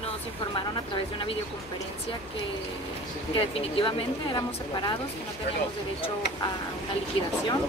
Nos informaron a través de una videoconferencia que, definitivamente éramos separados, que no teníamos derecho a una liquidación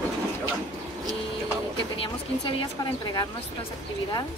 y que teníamos 15 días para entregar nuestras actividades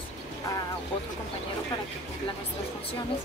a otro compañero para que cumpla nuestras funciones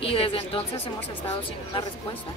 y desde entonces hemos estado sin una respuesta.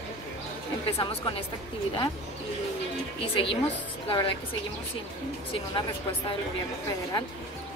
Empezamos con esta actividad y, seguimos, la verdad que seguimos sin, sin, una respuesta del gobierno federal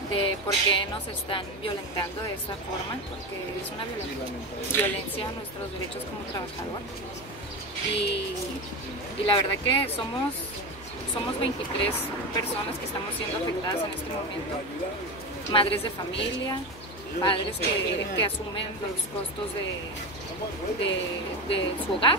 de por qué nos están violentando de esta forma, porque es una violencia a nuestros derechos como trabajador. Y, y la verdad que somos, somos 23 personas que estamos siendo afectadas en este momento, madres de familia, padres que, asumen los costos de, de, su hogar.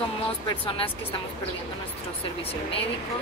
Somos personas que estamos perdiendo nuestros servicios médicos.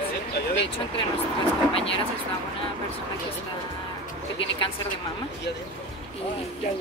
De hecho, entre nuestras compañeras está una persona que, está, que tiene cáncer de mama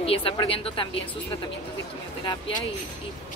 y, está perdiendo también sus tratamientos de quimioterapia y,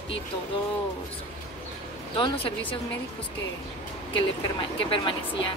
y, todos, todos los servicios médicos que, que, le que permanecían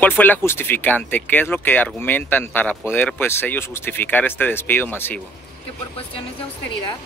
¿Cuál fue la justificante? ¿Qué es lo que argumentan para poder pues ellos justificar este despido masivo? Que por cuestiones de austeridad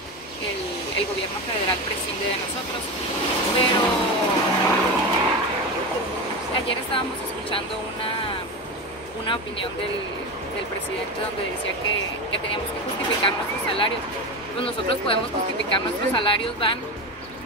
el, gobierno federal prescinde de nosotros, pero ayer estábamos escuchando una, una opinión del, del presidente donde decía que, que teníamos que justificar nuestros salarios. Pues nosotros podemos justificar nuestros salarios, van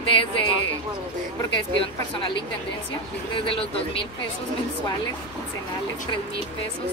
desde, porque despidan personal de intendencia, desde los 2 mil pesos mensuales, quincenales, 3 mil pesos,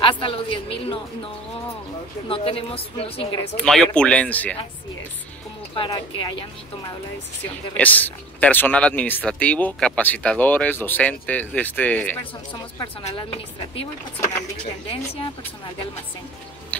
hasta los 10 mil no, no, no tenemos unos ingresos. No hay opulencia. Así es, como para que hayan tomado la decisión de Es personal administrativo, capacitadores, docentes, este... somos personal administrativo y personal de intendencia, personal de almacén.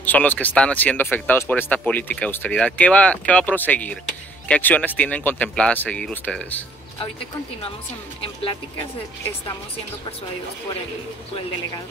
Son los que están siendo afectados por esta política de austeridad. ¿Qué va, qué va a proseguir? ¿Qué acciones tienen contempladas seguir ustedes? Ahorita continuamos en, pláticas, eh, estamos siendo persuadidos por el, delegado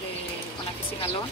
de CONAFE Sinaloa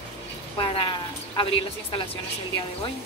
para abrir las instalaciones el día de hoy.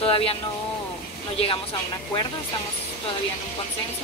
Todavía no, llegamos a un acuerdo, estamos todavía en un consenso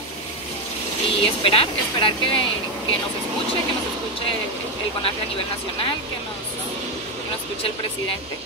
y esperar, esperar que, nos escuche, que nos escuche el CONAFE a nivel nacional, que nos, escuche el presidente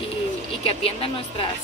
y que atienda nuestras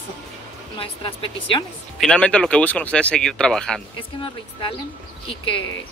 nuestras peticiones. Finalmente lo que buscan ustedes es seguir trabajando. Es que nos reinstalen y que,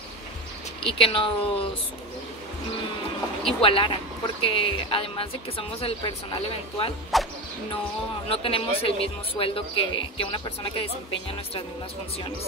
y que nos mm, igualaran, porque además de que somos el personal eventual, no, no tenemos el mismo sueldo que, que una persona que desempeña nuestras mismas funciones.